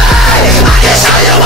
I can show you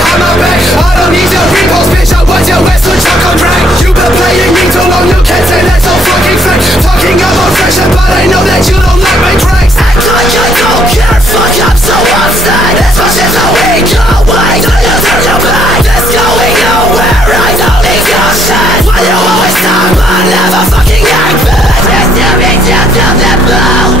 never fucking happen Please do me down to the bone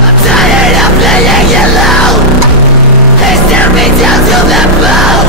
I'm tired of playing alone Please do me down to the bone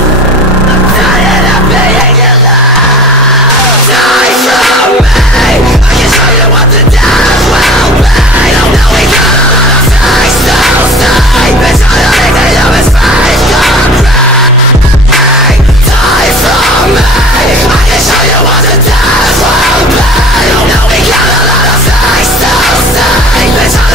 I'm tired of playing alone Die for me I can show you what the death will be